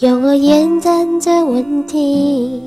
要我演讲的问题，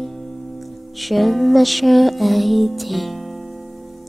什么是爱情？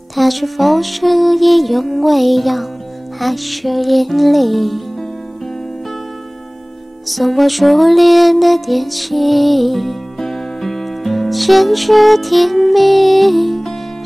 它是否是一种为要，还是引力？送我初恋的电信，现是甜蜜，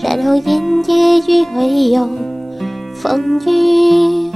然后因夜雨会有。风雨。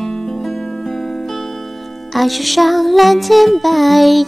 爱是上蓝天白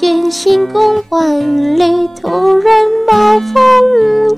云，星空万里，突然暴风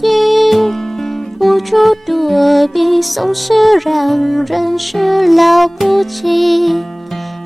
雨，无处躲避，总是让人始料不及。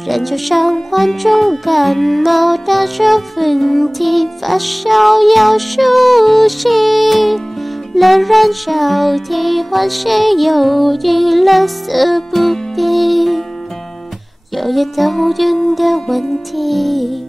人就像患重感冒，打着喷嚏，发烧要休息，冷热交替，欢喜忧郁，乐色不必。有言走远的问题，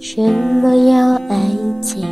什么要爱情？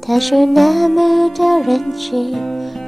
它是那么的任性，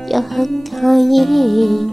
又很可疑。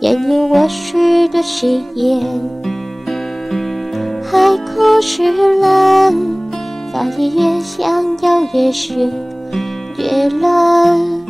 烟引我许的誓言，海枯石烂，发现越想要越是越乱。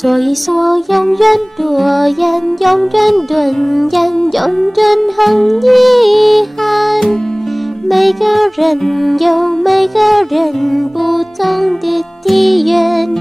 所以说，永远多言，永远顿言，永远很遗憾。每个人有每个人不同的体验，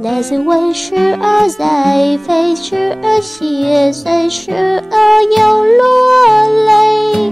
那是为时而在，飞时而歇，随时而又落泪。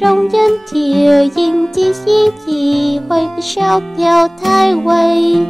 容颜贴影的意义，会比小表太微。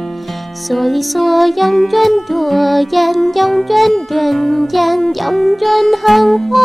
所以说，永远多言，永远顿言，永远很缓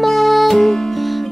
慢。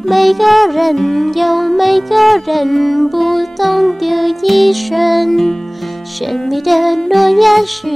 每个人有每个人不同的一生，神秘的诺言是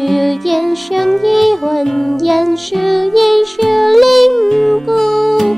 眼神已混言，是一是灵骨。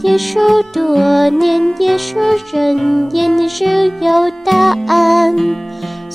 也许多年，也许人言，也是有答案。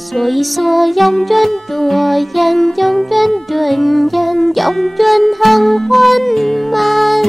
所以说，永远多言，永远顿言，永远很缓慢。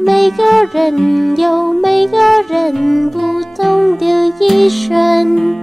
每个人有每个人不同的一生，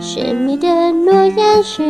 神秘的诺言是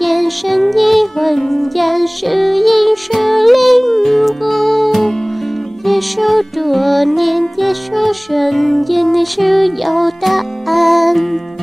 眼神已混言，是影是灵骨。也许多年，也许瞬间，你是有答案。